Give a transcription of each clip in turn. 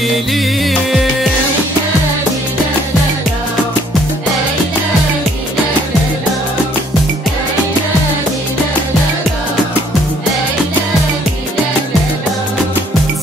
جميلين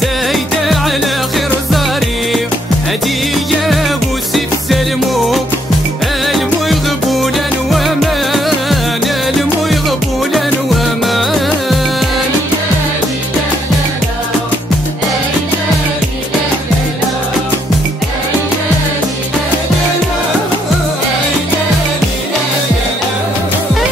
زايدة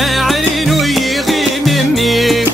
عرين ويغي مني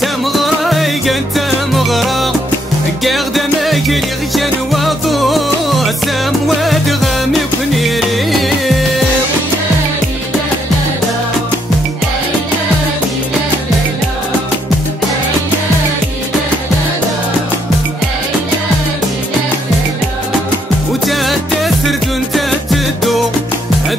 تمغرا قلت تمغرا قاعدة ما قليغ جنوى ضوء سموى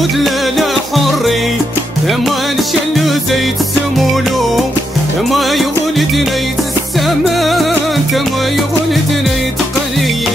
نموت لنا حري. ما نشل زيت سمولو. ما يغول دنيت السماء كما يغول دنيت قليل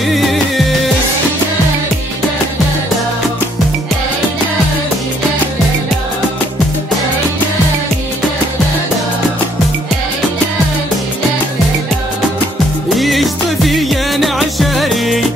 يشطفي أنا عشاري